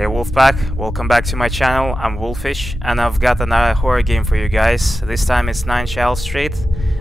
Hey Wolfpack, welcome back to my channel, I'm Wolfeesh, and I've got another horror game for you guys. This time it's 9 Childs Street.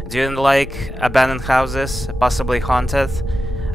Do you like abandoned houses, possibly haunted?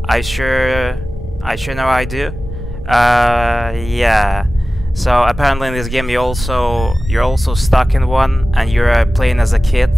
I sure... I sure know I do. Uh, yeah. So apparently in this game you also... You're also stuck in one, and you're uh, playing as a kid,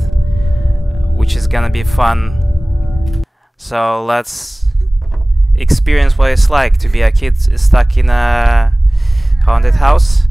which is gonna be fun. So let's experience what it's like to be a kid stuck in a haunted house.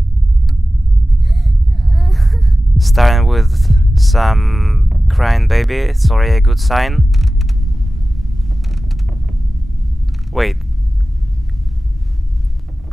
Starting with some crying baby, it's already a good sign. Wait.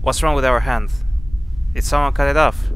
What's wrong with our hand? Did someone cut it off?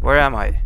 Where am I?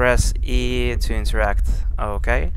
Press E to interact. Okay.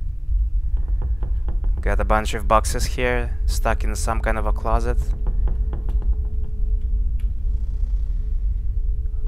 Got a bunch of boxes here, stuck in some kind of a closet.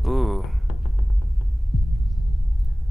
Ooh.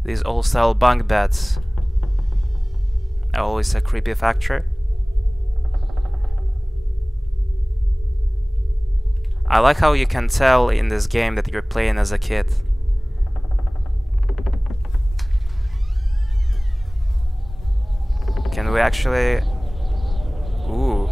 These old style bunk beds. Always a creepy factor. I like how you can tell in this game that you're playing as a kid. Can we actually... Ooh.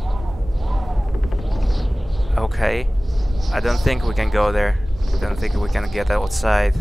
Okay. I don't think we can go there. I don't think we can get outside.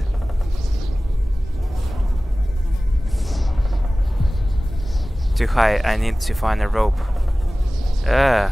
Too high. I need to find a rope. Ugh.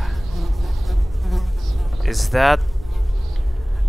Is that...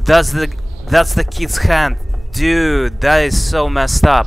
That's the... That's the kid's hand. Dude, that is so messed up.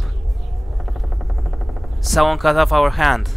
Someone cut off our hand.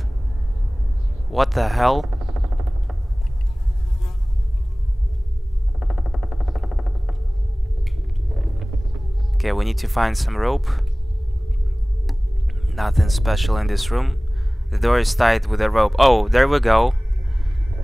What the hell? Okay, we need to find some rope. Nothing special in this room. The door is tied with a rope. Oh, there we go.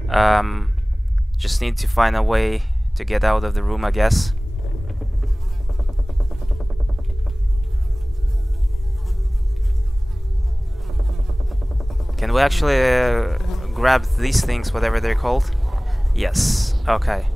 Um, just need to find a way to get out of the room, I guess. We actually uh, grab these things, whatever they're called? Yes. Okay.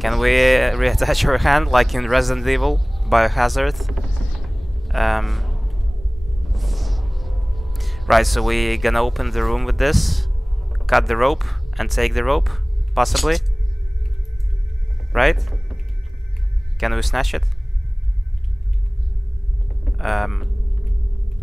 Can we uh, reattach our hand like in Resident Evil Biohazard? Um, right, so we gonna open the room with this, cut the rope, and take the rope, possibly. Right? Can we snatch it? Um,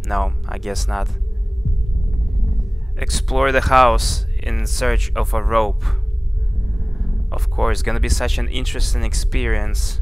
no, I guess not. Explore the house in search of a rope. Of course, gonna be such an interesting experience.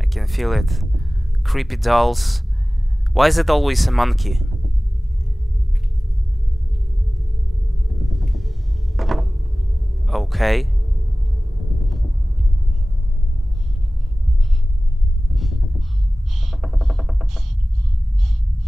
I can feel it. Creepy dolls. Why is it always a monkey? Okay.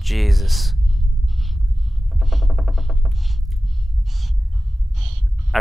Jesus.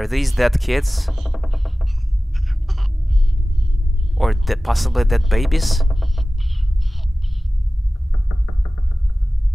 Are these dead kids? Or possibly dead babies?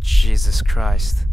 Jesus Christ.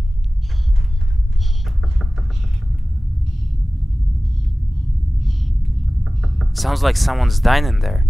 Sounds like someone's dining there.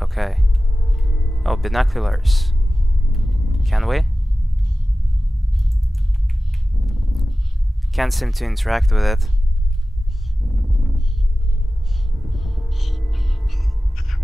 Okay. Oh, binoculars. Can we? Can't seem to interact with it.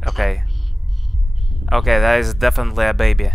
Okay. Okay, that is definitely a baby.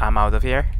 I'm out of here.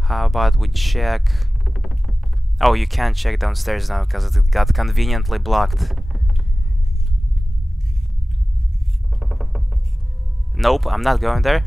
How about we check... Oh, you can't check downstairs now because it got conveniently blocked. Nope, I'm not going there.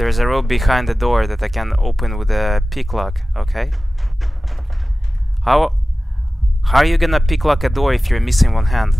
There's a rope behind the door that I can open with a pick lock, okay? How how are you gonna pick lock a door if you're missing one hand?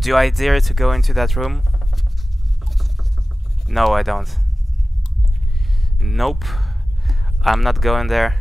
Do I dare to go into that room? No, I don't. Nope. I'm not going there.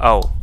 Oh.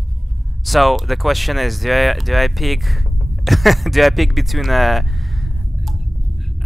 So the question is, do I do I pick do I pick between a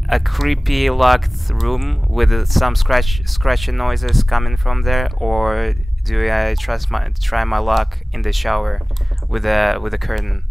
a creepy locked room with some scratch scratching noises coming from there, or do I trust my try my luck in the shower with a with a curtain?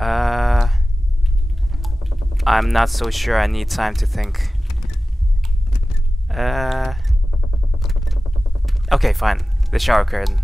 Uh, I'm not so sure. I need time to think. Uh, okay, fine. The shower curtain.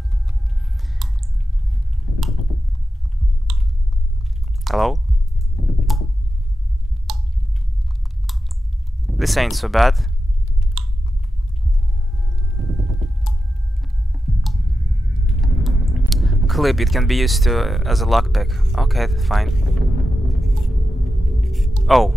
Hello? This ain't so bad. Clip, it can be used to uh, as a lockpick. Okay, fine. Oh.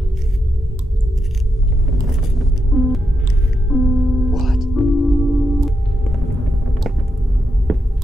What?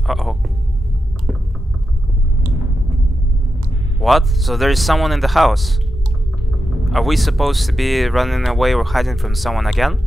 Uh-oh. What? So there is someone in the house? Are we supposed to be running away or hiding from someone again?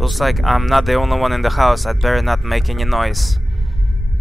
Looks like I'm not the only one in the house, I'd better not make any noise.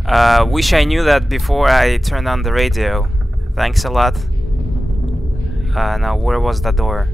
Uh, wish I knew that before I turned on the radio. Thanks a lot. Uh, now where was the door?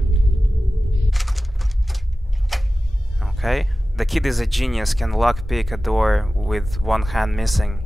Okay. The kid is a genius, can lockpick a door with one hand missing.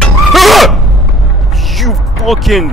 you fucking...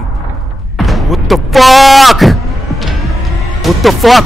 What the fuck? What the fuck?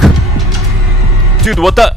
Dude, what the...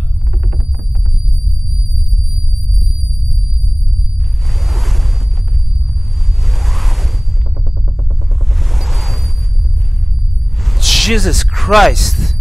Jesus Christ.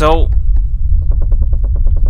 So...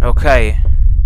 Okay.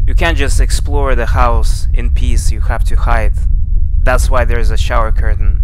You can't just explore the house in peace, you have to hide. That's why there's a shower curtain.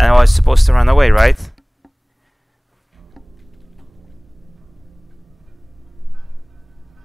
And I was supposed to run away, right?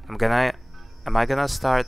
I'm gonna... Am I gonna start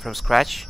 from scratch?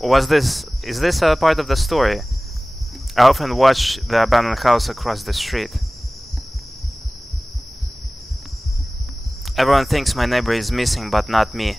Or was this... Is this a part of the story? I often watch the abandoned house across the street. Everyone thinks my neighbor is missing, but not me.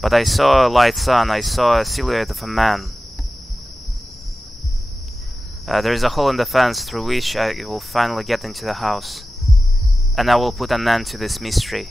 But I saw a light sun, I saw a silhouette of a man. Uh, there is a hole in the fence through which I will finally get into the house. And I will put an end to this mystery.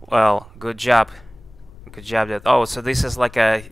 Well, good job. Good job that- oh, so this is like a-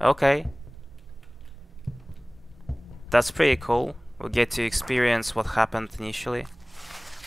okay. That's pretty cool. We'll get to experience what happened initially.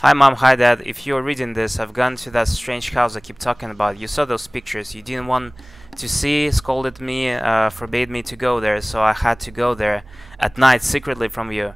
Hi mom, hi dad. If you're reading this, I've gone to that strange house I keep talking about. You saw those pictures. You didn't want to see, scolded me, uh, forbade me to go there, so I had to go there at night secretly from you.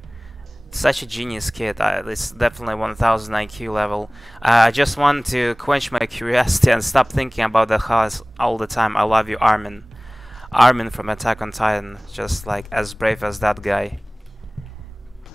Such a genius kid. It's definitely 1000 IQ level. Uh, I just want to quench my curiosity and stop thinking about that house all the time. I love you, Armin. Armin from Attack on Titan. Just like as brave as that guy.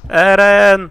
Eren!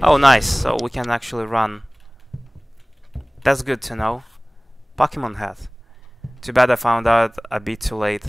Oh, nice. So we can actually run. That's good to know. Pokemon hat. Too bad I found out a bit too late.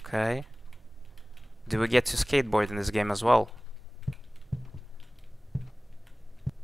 Okay. Do we get to skateboard in this game as well?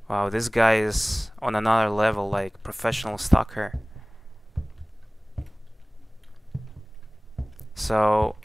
Wow, this guy is on another level, like professional stalker. So,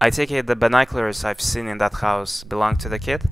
I take it the binoculars I've seen in that house belong to the kid.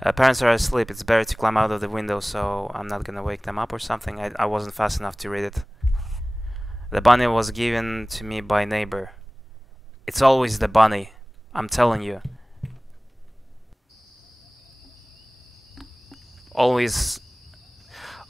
Uh, parents are asleep, it's better to climb out of the window, so I'm not gonna wake them up or something. I, I wasn't fast enough to read it. The bunny was given to me by neighbor. It's always the bunny, I'm telling you. Always...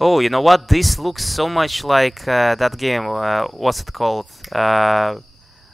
Oh, you know what? This looks so much like uh, that game, uh, what's it called?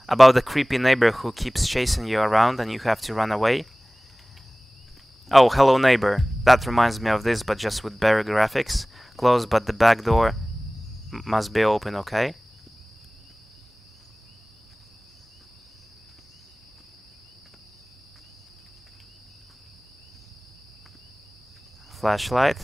About the creepy neighbor who keeps chasing you around and you have to run away. Oh, hello neighbor. That reminds me of this, but just with better graphics. Closed, but the back door must be open, okay? Flashlight.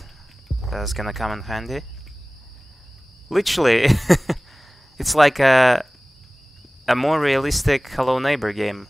That's gonna come in handy. Literally, it's like a a more realistic Hello Neighbor game.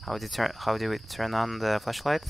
How do turn? How do we turn on the flashlight?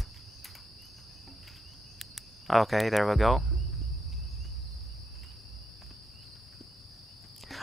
Okay, there we go.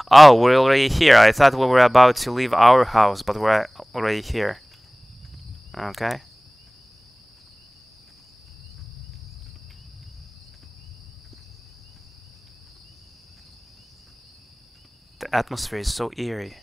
Oh, we're already here. I thought we were about to leave our house, but we're already here. Okay. The atmosphere is so eerie.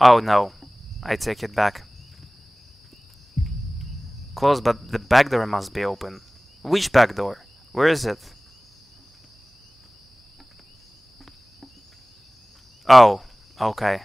Oh no, I take it back. Close, but the back door must be open. Which back door? Where is it? Oh, okay.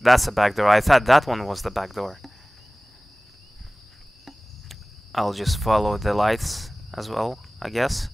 That's a back door. I thought that one was the back door. I'll just follow the lights as well, I guess.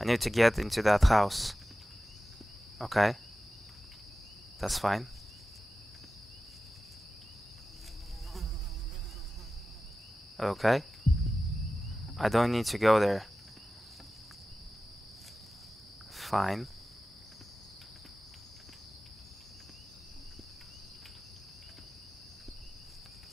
I need to get into that house. Okay. That's fine. Okay. I don't need to go there. Fine.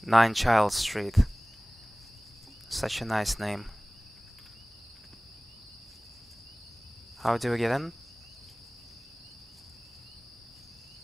Nine Childs Street. Such a nice name. How do we get in?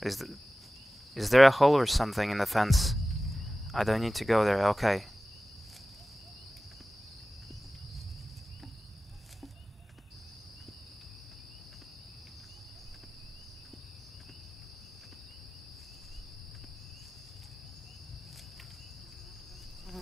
Is, th is there a hole or something in the fence? I don't need to go there, okay.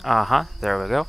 Uh-huh, there we go.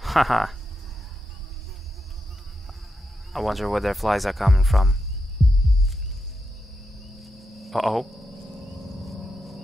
Haha. I wonder where their flies are coming from. Uh-oh.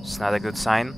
It's not a good sign.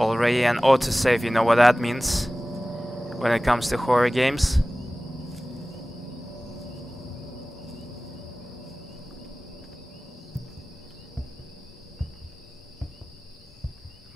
Already an autosave, you know what that means? When it comes to horror games.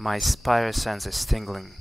My spider sense is tingling.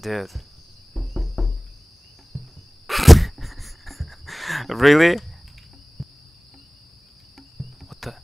Dude. really? What the?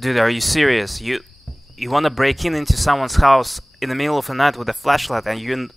Dude, are you serious? You you want to break in into someone's house in the middle of the night with a flashlight and you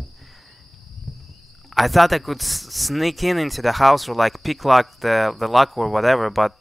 I thought I could sneak in into the house or like pick lock the the lock or whatever, but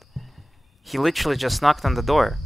he literally just knocked on the door.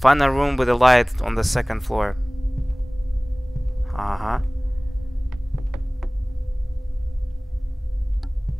Find a room with a light on the second floor. Uh-huh.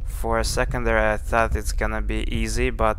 For a second there I thought it's gonna be easy, but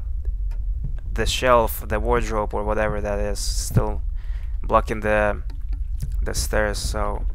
the shelf, the wardrobe or whatever that is, still blocking the the stairs, so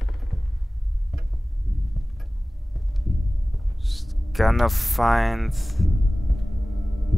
Just gonna find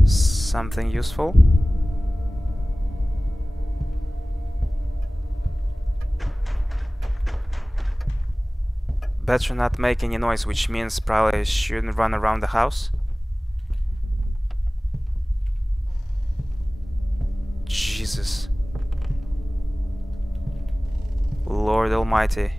something useful. Better not make any noise, which means probably shouldn't run around the house. Jesus. Lord Almighty.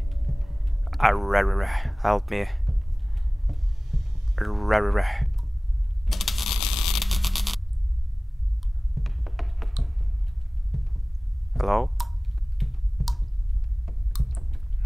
Ah, Help me. Hello?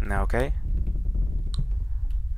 Now okay?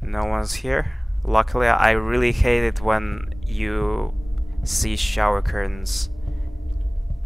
No one's here. Luckily, I really hate it when you see shower curtains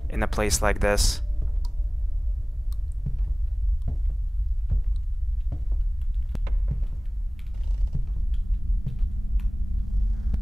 in a place like this.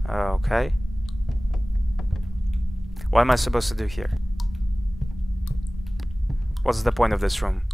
Okay. What am I supposed to do here? What's the point of this room?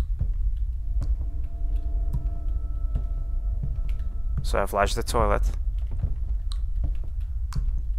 So I flushed the toilet.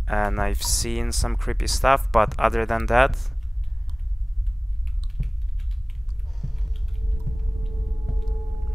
And I've seen some creepy stuff, but other than that...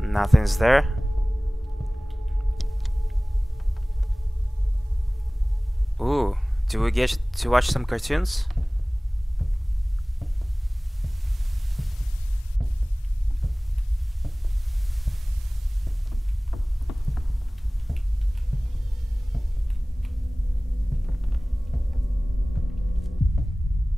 Nothing's there. Ooh, do we get to watch some cartoons?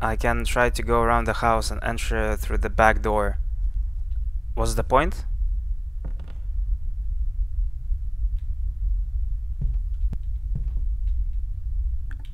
I, can try to go around the house and enter through the back door. What's the point?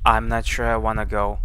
I'm not sure I wanna go.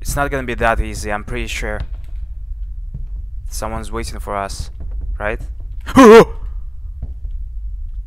It's not gonna be that easy, I'm pretty sure. Someone's waiting for us, right?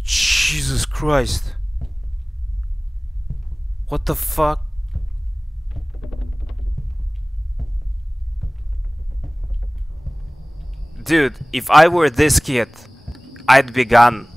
Jesus Christ. What the fuck? Dude, if I were this kid, I'd be gone.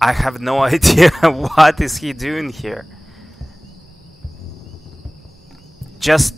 I have no idea what is he doing here. Just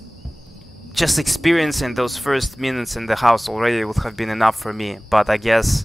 just experiencing those first minutes in the house already would have been enough for me, but I guess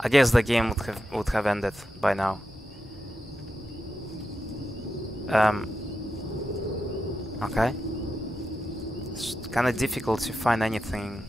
I guess the game would have would have ended by now. Um Okay. It's kind of difficult to find anything.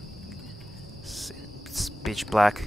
It's pitch black.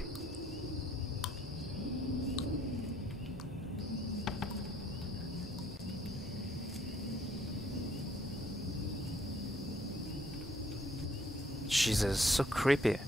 Jesus, so creepy.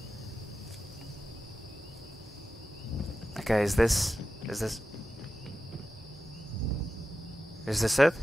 Okay, is this... is this... Is this it?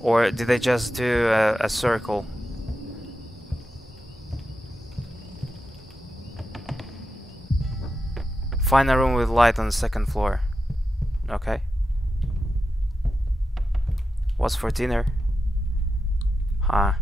Or did they just do a, a circle? Find a room with light on the second floor. Okay. What's for dinner? Huh.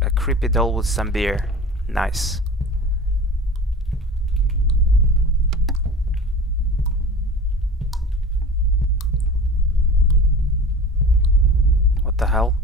A creepy doll with some beer. Nice. What the hell?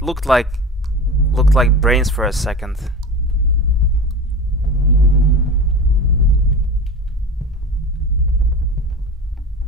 Looked like looked like brains for a second.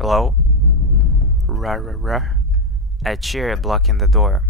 Hello? Rah rah rah. A chair blocking the door.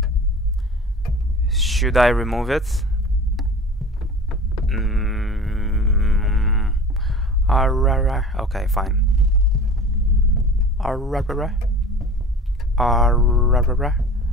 Should I remove it? Mm, ah, rah, rah. Okay, fine. Ah, rah, rah, rah. Ah, rah, rah, rah.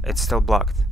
It's still blocked.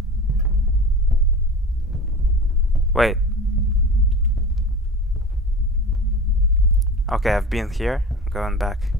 Wait. Okay, I've been here. Going back.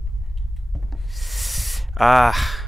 Ah.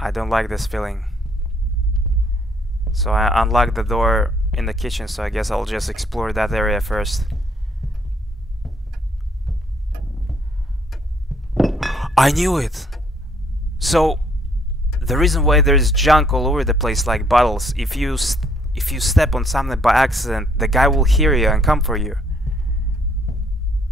I don't like this feeling. So I unlocked the door in the kitchen, so I guess I'll just explore that area first. I knew it! So, the reason why there's junk all over the place like bottles, if you if you step on something by accident, the guy will hear you and come for you.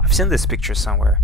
I've seen this picture somewhere.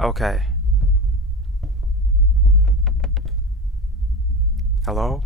Okay. Hello?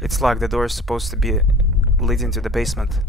It's like the door is supposed to be leading to the basement.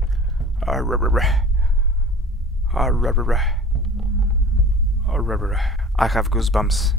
I have goosebumps.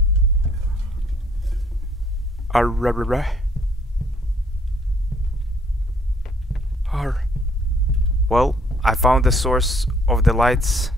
Well, I found the source of the lights.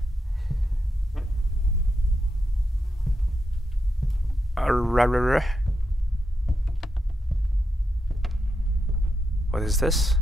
What is this?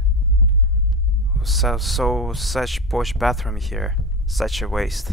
So, so such posh bathroom here. Such a waste.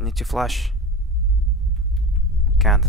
Need to flush. Can't.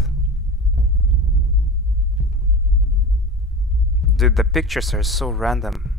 Dude, the pictures are so random.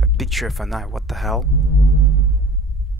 A picture of an eye, what the hell?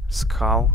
Skull.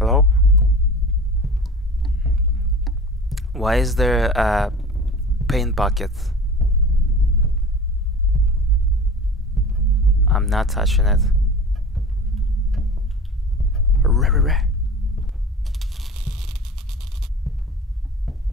Hello? Why is there a paint bucket. I'm not touching it.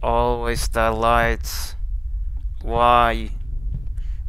Always the lights. Why?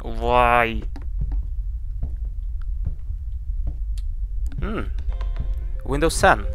Why? Hmm. Windows 10.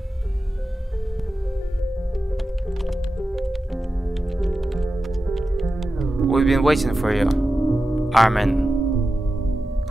We've been waiting for you, Armin.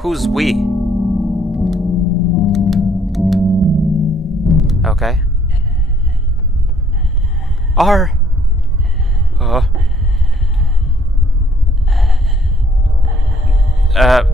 Who's we? Okay. R. Uh. Uh.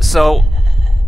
So.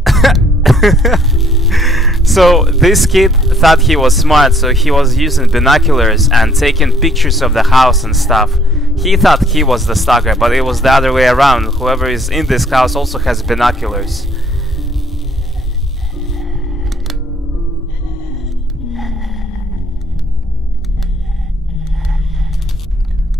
so this kid thought he was smart, so he was using binoculars and taking pictures of the house and stuff. He thought he was the stalker, but it was the other way around. Whoever is in this house also has binoculars.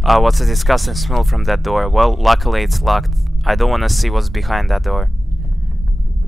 Uh, what's a disgusting smell from that door? Well, luckily it's locked. I don't want to see what's behind that door.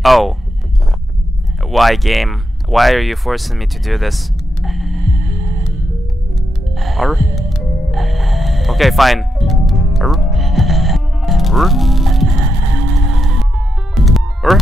Oh. Why, game? Why are you forcing me to do this? Arr? Okay, fine. Arr? Arr? Arr?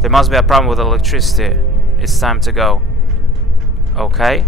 There must be a problem with electricity. It's time to go. Okay.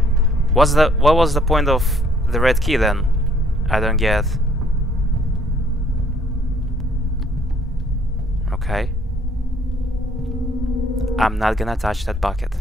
What's the what was the point of the red key then? I don't get. Okay. I'm not gonna touch that bucket.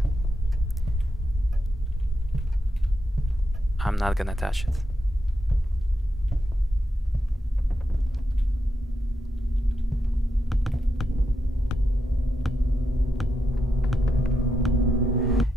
I'm not gonna touch it.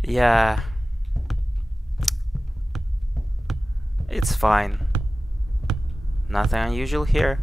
Yeah. It's fine. Nothing unusual here.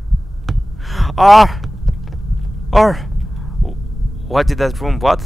Ah! Or! What did that room what?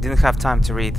Didn't have time to read.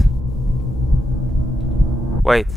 Wait.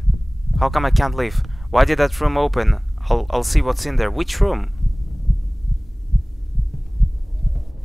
How come I can't leave? Why did that room open? I'll, I'll see what's in there. Which room?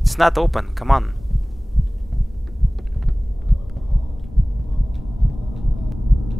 It's not open. Come on.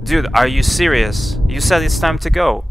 Dude, are you serious? You said it's time to go.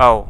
Oh.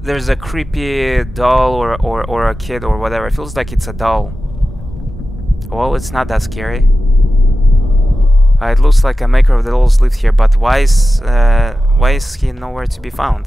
There's a creepy doll or, or, or a kid or whatever. It feels like it's a doll. Well, it's not that scary. Uh, it looks like a maker of the dolls lived here, but why is, uh, why is he nowhere to be found?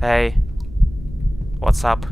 Hey. What's up?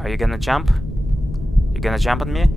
Are you gonna jump? You gonna jump on me?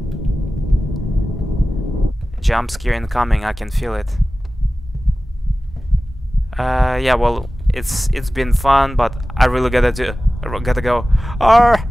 Jump scare incoming, I can feel it. Uh, yeah, well, it's it's been fun, but I really gotta do, gotta go. Arr!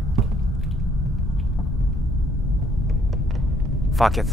Fuck it.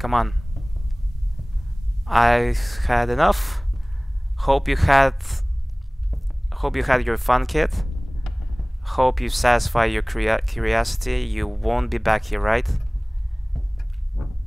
Come on. I had enough. Hope you had. Hope you had your fun, kid. Hope you satisfy your curiosity. You won't be back here, right?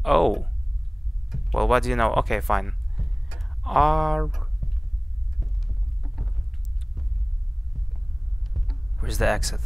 Oh. Well, what do you know? Okay, fine. R. Where's the exit?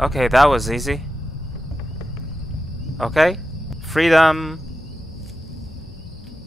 Okay, that was easy. Okay. Freedom.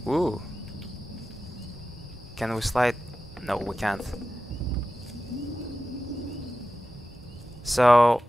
Ooh. Can we slide? No, we can't. So,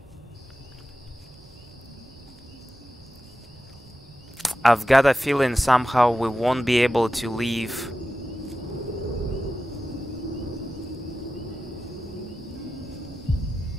I've got a feeling somehow we won't be able to leave.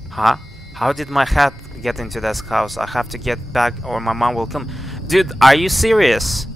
Huh? How did my hat get into this house? I have to get back or my mom will come. Dude, are you serious?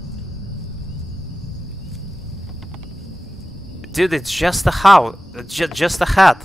Dude, it's just a house. Just, just a hat.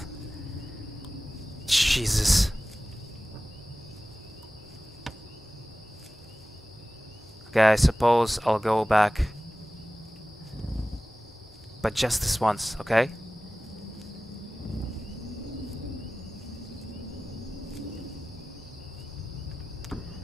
Jesus. Okay, I suppose I'll go back. But just this once, okay?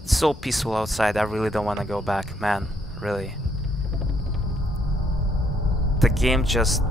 It's so peaceful outside, I really don't want to go back, man. Really. The game just...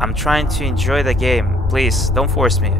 I'm trying to enjoy the game. Please, don't force me.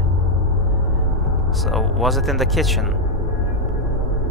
So, was it in the kitchen?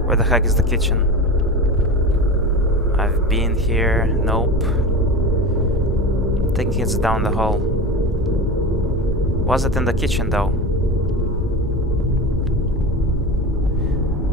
Where the heck is the kitchen? I've been here. Nope. I think it's down the hall. Was it in the kitchen though?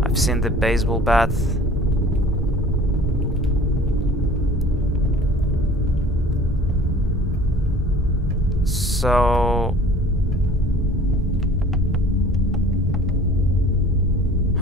I've seen the baseball bat. So...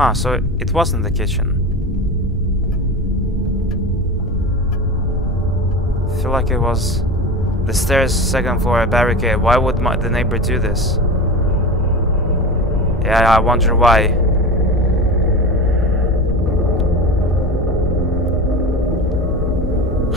Huh, so it wasn't the kitchen. I feel like it was the stairs second floor a barricade. Why would my, the neighbor do this? Yeah, I wonder why.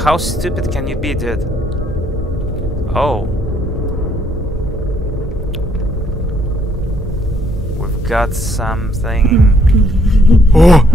How stupid can you be, dude? Oh. We've got something. oh!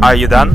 Are you done?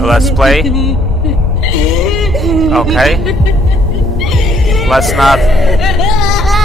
Let's play. Okay. Let's not.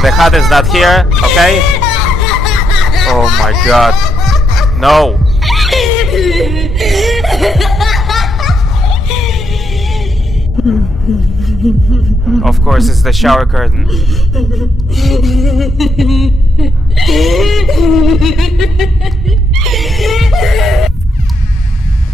The hat is not here. Okay. Oh my god. No. of course, it's the shower curtain.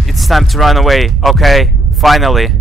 it's time to run away. Okay, finally.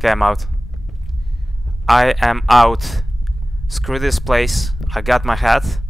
Okay, I'm out. I am out. Screw this place. I got my hat.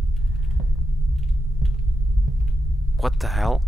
What the hell?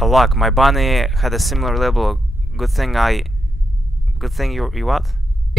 A luck. My bunny had a similar label. Good thing I... Good thing you... You what?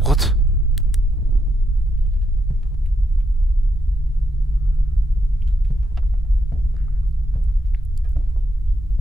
what?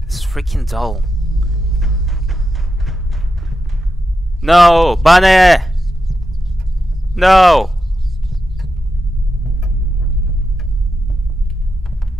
This freaking doll. No! Bunny! No!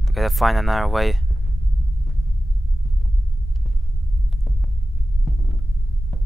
I gotta find another way.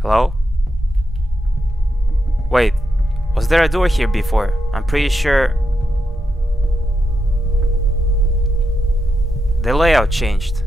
Hello? Wait, was there a door here before? I'm pretty sure... The layout changed.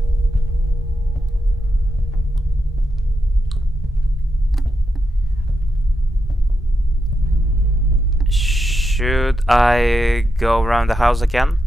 Should I go around the house again?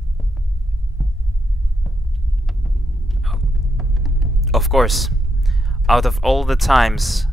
Of course. Out of all the times,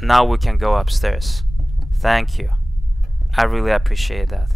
now we can go upstairs. Thank you. I really appreciate that.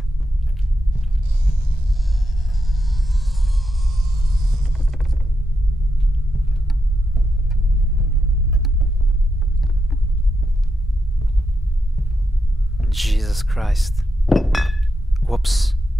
Jesus Christ.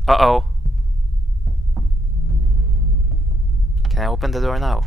Uh-oh. Can I open the door now?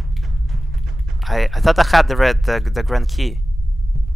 I, I thought I had the red, the, the grand key.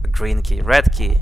The green key, red key.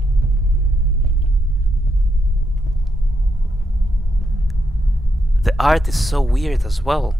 The art is so weird as well.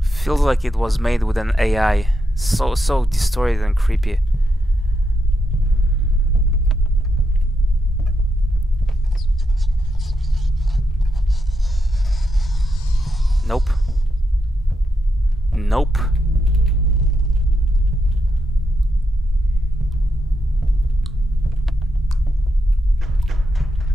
Feels like it was made with an AI. So, so distorted and creepy.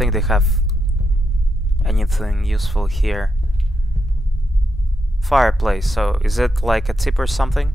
think they have anything useful here. Fireplace, so is it like a tip or something?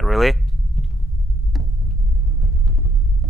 Really?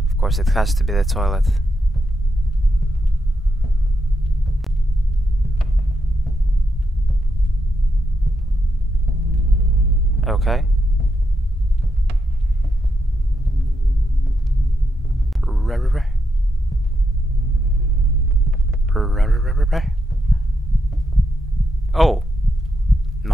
Of course it has to be the toilet. Okay.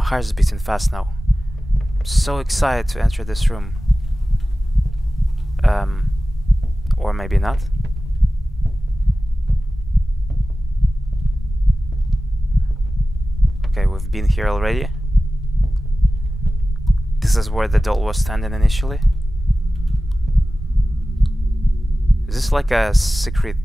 Heart's beating fast now. I'm so excited to enter this room. Um, or maybe not. Okay, we've been here already. This is where the doll was standing initially. Is this like a secret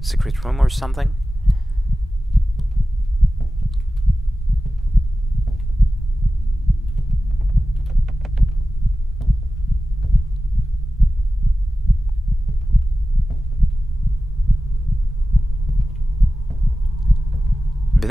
secret room or something?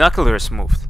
Binoculars moved.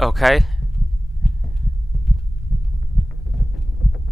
okay.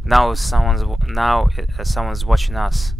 Now someone's now uh, someone's watching us.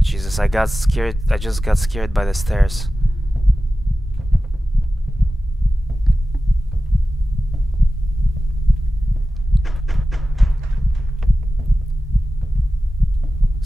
Jesus, I got scared. I just got scared by the stairs.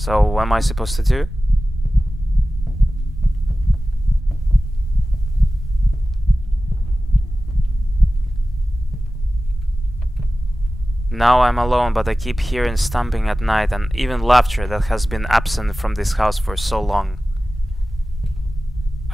So what am I supposed to do? Now I'm alone, but I keep hearing stomping at night and even laughter that has been absent from this house for so long.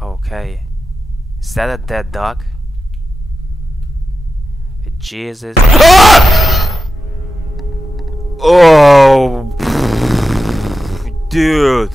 Okay. Is that a dead dog? Jesus. oh! Dude!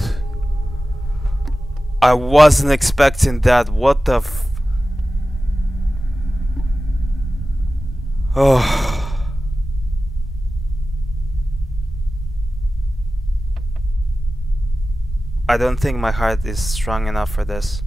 I wasn't expecting that. What the. Oh... I don't think my heart is strong enough for this.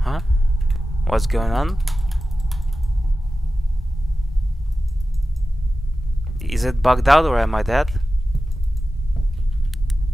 Huh? What's going on? Is it bugged out or am I dead?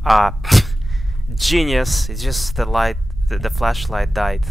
Ah, genius! It's just the light, the, the flashlight died.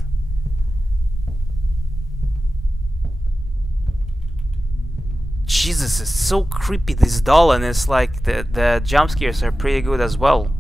Jesus, it's so creepy this doll and it's like the, the jump scares are pretty good as well.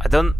I don't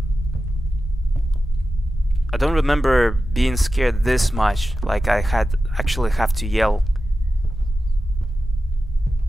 I don't remember being scared this much, like I had actually have to yell.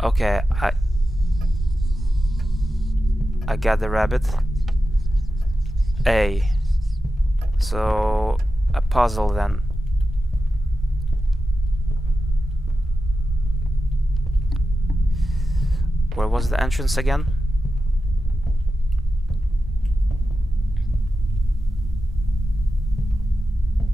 Okay, I I got the rabbit. A. So a puzzle then. Where was the entrance again?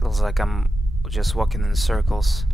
Feels like I'm just walking in circles.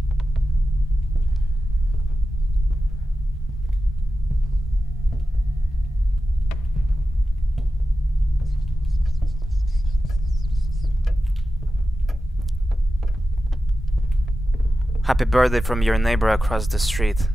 Happy birthday from your neighbor across the street.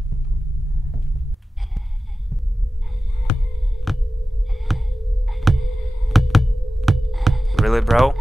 Really, bro?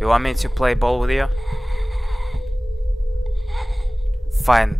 You want me to play ball with you? Fine.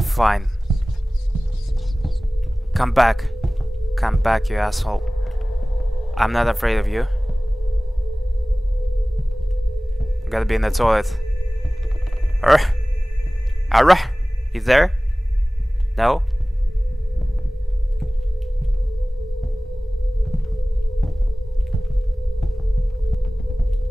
Fine. Come back. Come back, you asshole. I'm not afraid of you. Gotta be in the toilet. Arr. Arr. He's there? No?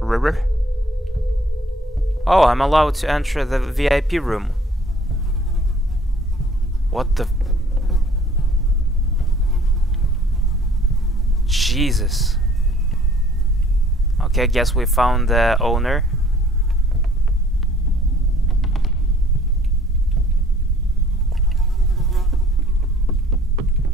River? Oh, I'm allowed to enter the VIP room. What the... Jesus. Okay, guess we found the owner.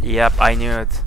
Yep, I knew it.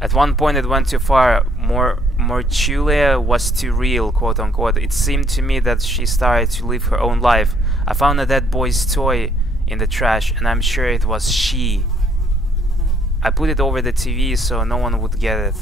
At one point it went too far. More Mortulia was too real, quote unquote. It seemed to me that she started to live her own life. I found a dead boy's toy in the trash, and I'm sure it was she. I put it over the TV so no one would get it.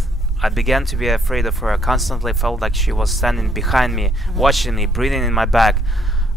I began to be afraid of her. I constantly felt like she was standing behind me, watching me, breathing in my back.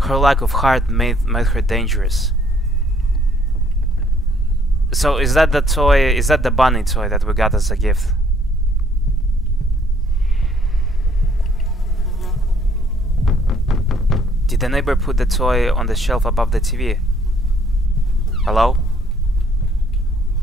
Her lack of heart made, made her dangerous. So is that the toy, is that the bunny toy that we got as a gift? Did the neighbor put the toy on the shelf above the TV? Hello?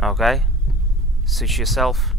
Okay. Suit yourself.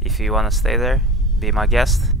If you wanna stay there, be my guest.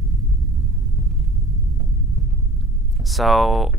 So,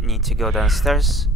need to go downstairs.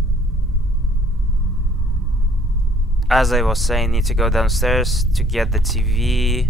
As I was saying, need to go downstairs to get the TV.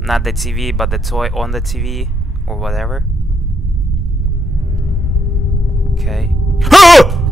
Not the TV, but the toy on the TV, or whatever. Okay. Ah!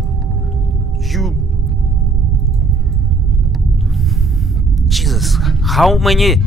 you... Jesus, how many...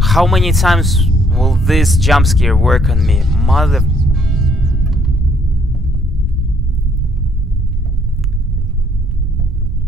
How many times will this jump scare work on me? Mother...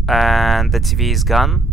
And the TV is gone.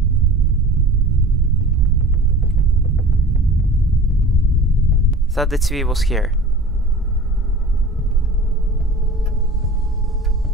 Thought the TV was here.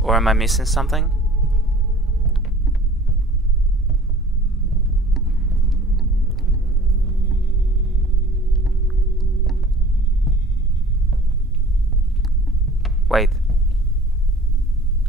Or am I missing something?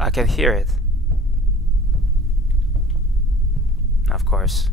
I can hear it. Of course.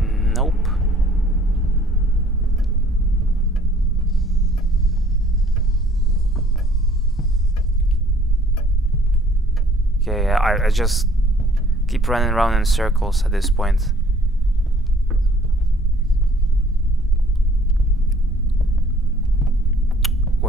Nope. Okay, I, I just keep running around in circles at this point.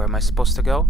Where am I supposed to go?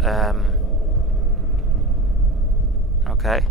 Um. Okay.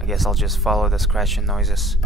I guess I'll just follow the scratching noises.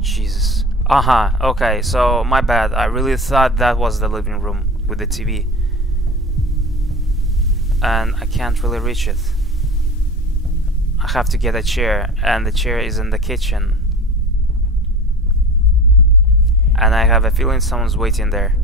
Jesus. Uh-huh, okay, so my bad. I really thought that was the living room with the TV. And I can't really reach it. I have to get a chair, and the chair is in the kitchen. And I have a feeling someone's waiting there.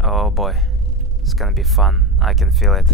Oh boy. It's gonna be fun. I can feel it.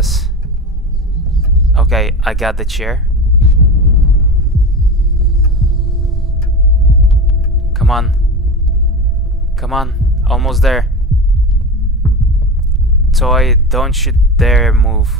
This. Okay, I got the chair. Come on. Come on. Almost there. Toy, don't you dare move.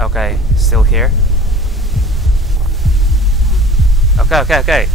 Okay, still here. Okay, okay, okay.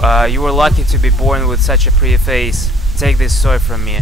Uh, you were lucky to be born with such a pretty face. Take this toy from me.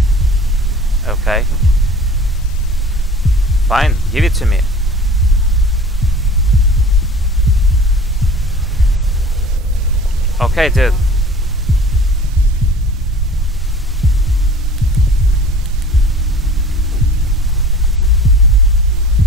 Okay. Fine, give it to me. Okay, dude.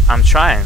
I'm trying.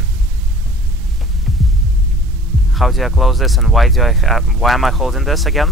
How do I close this and why do I why am I holding this again?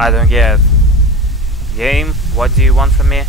I don't get Game, what do you want from me?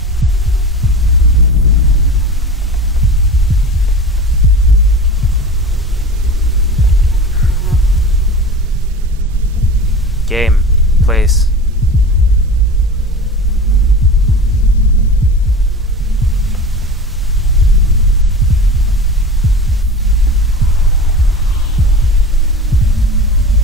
Game, please.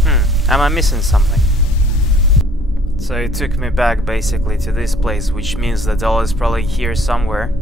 Hmm, am I missing something? So it took me back basically to this place, which means the doll is probably here somewhere.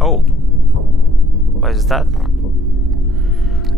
Oh. What is that?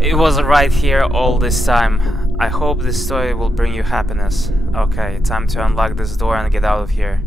It was right here all this time. I hope this story will bring you happiness. Okay, time to unlock this door and get out of here.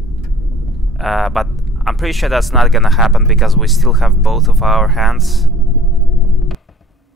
Uh, but I'm pretty sure that's not gonna happen because we still have both of our hands.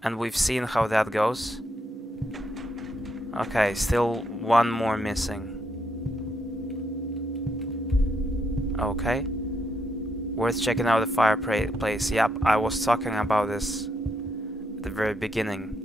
And we've seen how that goes. Okay, still one more missing. Okay. Worth checking out the fireplace. Yep, I was talking about this at the very beginning.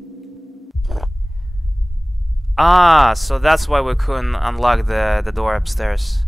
Ah, so that's why we couldn't unlock the, the door upstairs.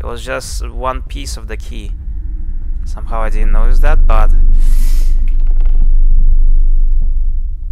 It was just one piece of the key. Somehow I didn't notice that, but...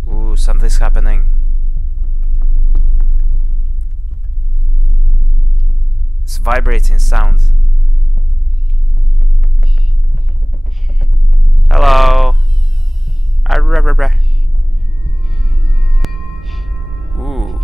Ooh, something's happening. It's vibrating sound. Hello. Ah, Ooh.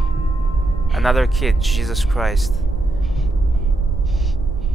Another kid, Jesus Christ.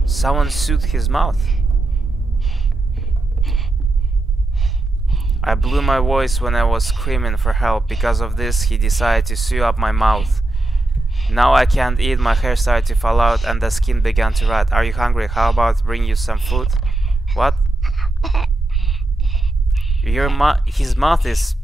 Someone soothed his mouth. I blew my voice when I was screaming for help. Because of this, he decided to sew up my mouth. Now I can't eat, my hair started to fall out and the skin began to rot. Are you hungry? How about bring you some food? What? Your his mouth is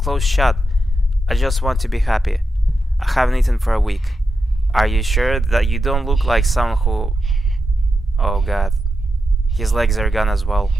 close shut. I just want to be happy. I haven't eaten for a week. Are you sure that you don't look like someone who... Oh god. His legs are gone as well.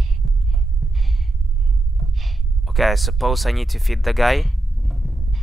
Okay, I suppose I need to feed the guy.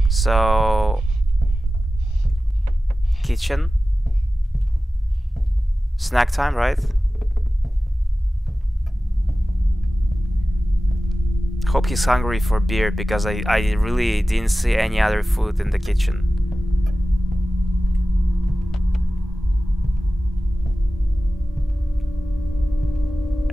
So kitchen. Snack time, right? Hope he's hungry for beer because I, I really didn't see any other food in the kitchen.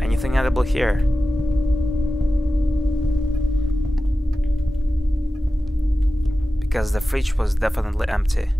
Anything edible here? Because the fridge was definitely empty.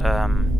Um,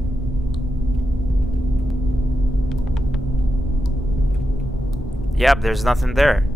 yep, there's nothing there.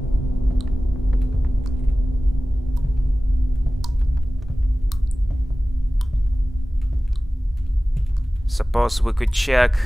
Suppose we could check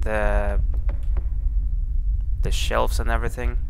the the shelves and everything.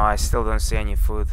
I still don't see any food.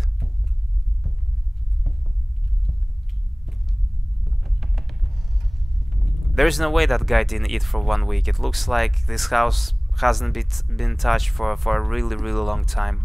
There's no way that guy didn't eat for one week. It looks like this house hasn't been, been touched for, for a really, really long time.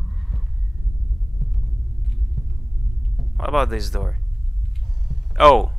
What about this door? Oh!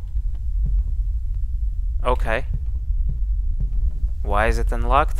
Okay. Why is it unlocked?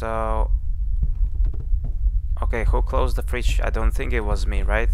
So... Okay, who closed the fridge? I don't think it was me, right?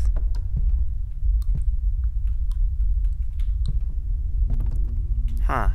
Huh.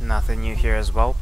Nothing new here as well.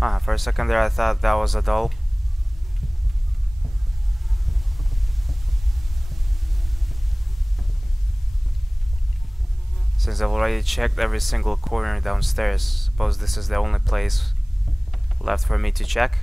Ah, for a second there I thought that was a doll. I've already checked every single corner downstairs, suppose this is the only place left for me to check.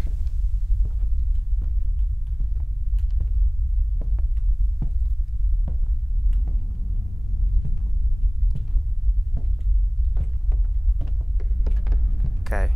Okay,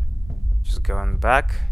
just going back.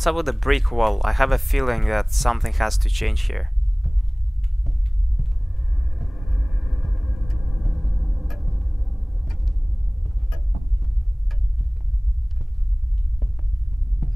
What's up with the brick wall? I have a feeling that something has to change here.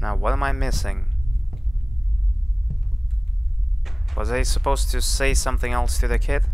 Now, what am I missing? Was I supposed to say something else to the kid?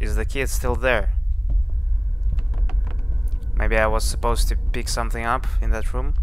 Is the kid still there? Maybe I was supposed to pick something up in that room?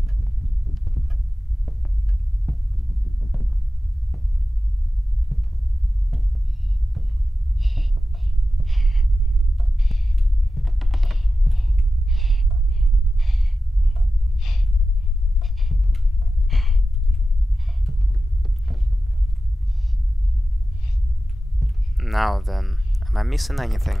Now then, am I missing anything?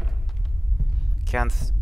Can't...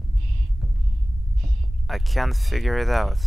I can't figure it out.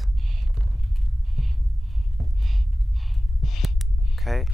Okay.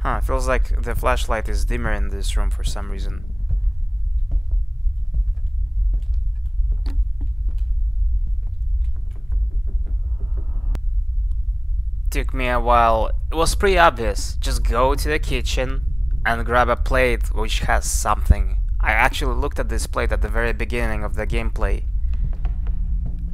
Huh, feels like the flashlight is dimmer in this room for some reason. Took me a while. It was pretty obvious. Just go to the kitchen and grab a plate which has something. I actually looked at this plate at the very beginning of the gameplay.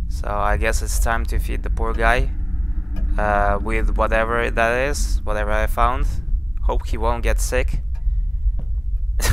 So I guess it's time to feed the poor guy uh, with whatever that is, whatever I found. Hope he won't get sick.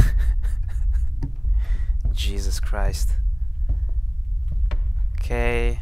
Jesus Christ. Okay.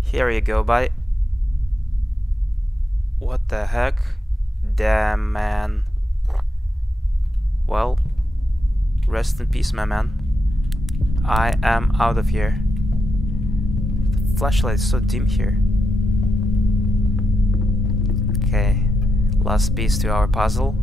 Here you go, bye. What the heck? Damn, man. Well, rest in peace, my man. I am out of here. The flashlight is so dim here. Okay, last piece to our puzzle.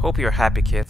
Hope you're happy, kid.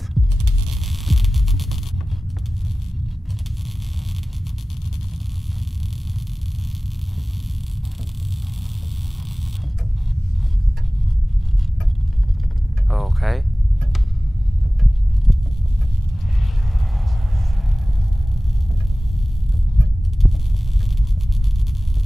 Okay.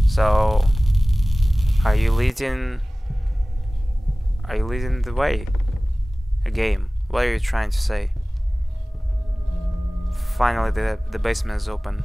So, are you leading... Are you leading the way? A game. What are you trying to say? Finally, the, the basement is open.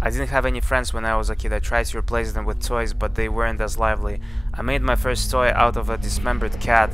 I didn't have any friends when I was a kid. I tried to replace them with toys, but they weren't as lively. I made my first toy out of a dismembered cat.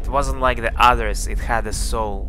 It wasn't like the others, it had a soul.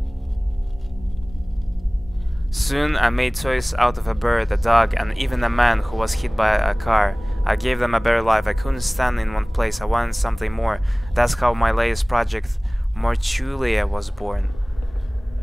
Soon I made toys out of a bird, a dog, and even a man who was hit by a car. I gave them a better life. I couldn't stand in one place. I wanted something more. That's how my latest project, Mortulia, was born.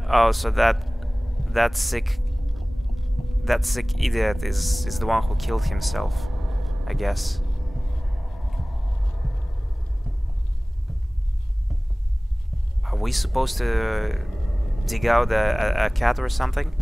Oh, so that that sick that sick idiot is, is the one who killed himself, I guess. Are we supposed to dig out a, a, a cat or something?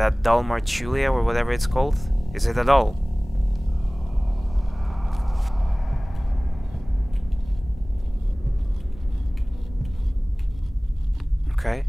That doll Marchulia or whatever it's called? Is it a doll? Okay.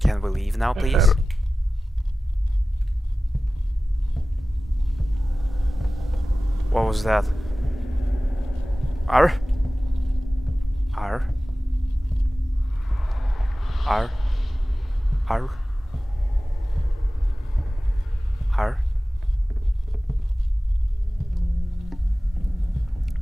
Can we leave now, please? What was that? R? R? R? R? R?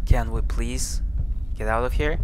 Can we please get out of here?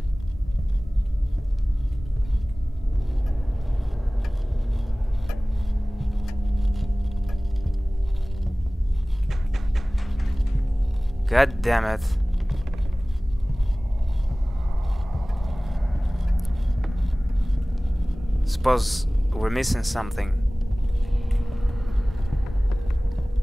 God damn it. Suppose we're missing something.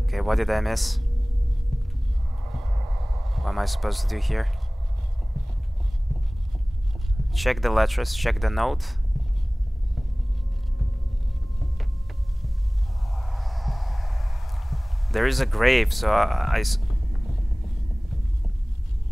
Okay, what did I miss? What am I supposed to do here? Check the letters, check the note. There is a grave, so I, I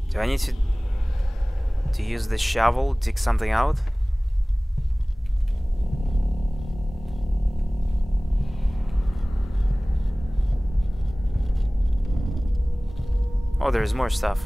do I need to to use the shovel, dig something out? Oh, there's more stuff.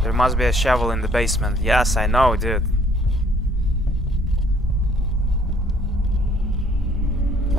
There must be a shovel in the basement. Yes, I know, dude.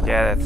Get it.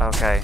Okay.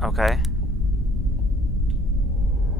Okay.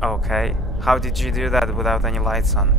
Okay. How did you do that without any lights on?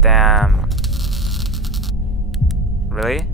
Damn. Really?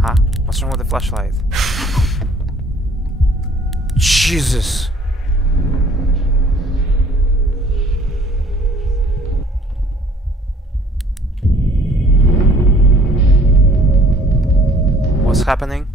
Huh? What's wrong with the flashlight? Jesus! What's happening?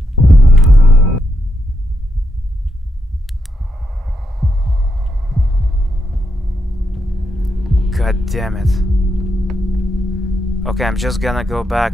God damn it. Okay, I'm just gonna go back.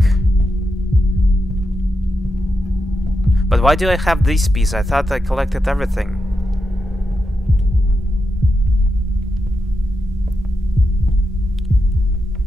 But why do I have this piece? I thought I collected everything.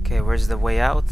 Okay, where's the way out?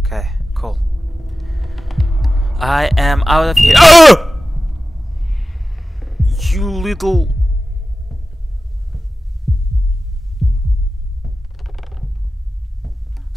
Okay, cool. I am out of here. Oh! You little...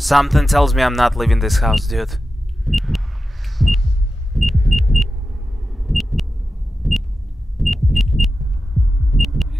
Something tells me I'm not leaving this house, dude.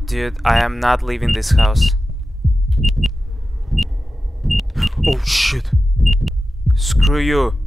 Dude, I am not leaving this house. Oh shit. Screw you.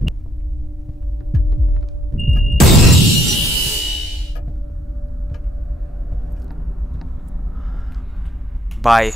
Bye.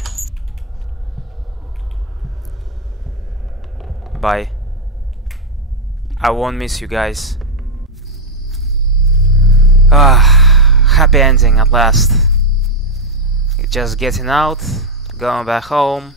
Bye. I won't miss you guys. Ah, happy ending at last. Just getting out, going back home,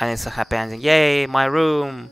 and it's a happy ending. Yay, my room!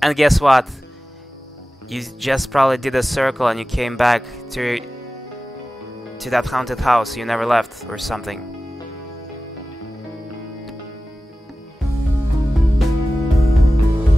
And guess what? You just probably did a circle and you came back to to that haunted house you never left or something.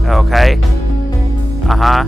Okay. Uh-huh.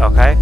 Okay.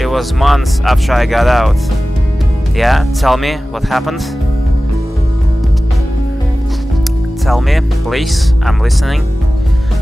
It was months after I got out. Yeah, tell me what happened. Tell me, please, I'm listening.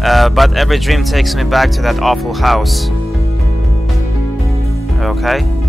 Uh, but every dream takes me back to that awful house. Okay.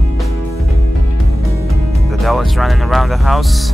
Doll is running around the house.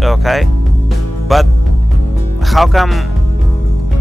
Okay. But how come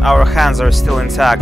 our hands are still intact?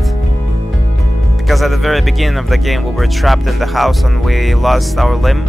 Because at the very beginning of the game we were trapped in the house and we lost our limb?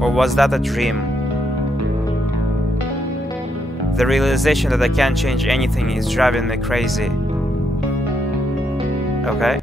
Or was that a dream? The realization that I can't change anything is driving me crazy. Okay.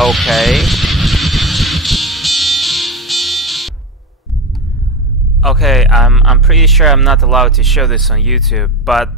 Okay. Okay, I'm I'm pretty sure I'm not allowed to show this on YouTube, but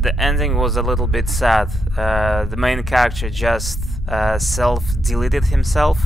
the ending was a little bit sad. Uh, the main character just uh, self-deleted himself,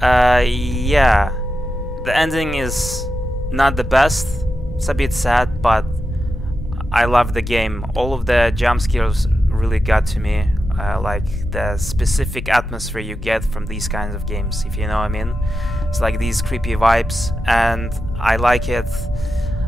Uh, yeah. The ending is not the best. It's a bit sad, but I love the game. All of the jump scares really got to me. Uh, like the specific atmosphere you get from these kinds of games, if you know what I mean. It's like these creepy vibes, and I like it.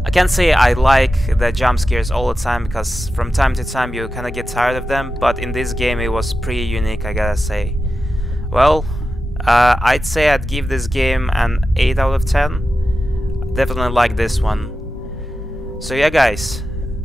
I can't say I like the jump scares all the time because from time to time you kind of get tired of them, but in this game it was pretty unique, I gotta say. Well, uh, I'd say I'd give this game an 8 out of 10. Definitely like this one. So yeah guys,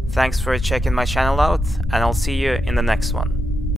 thanks for checking my channel out and I'll see you in the next one.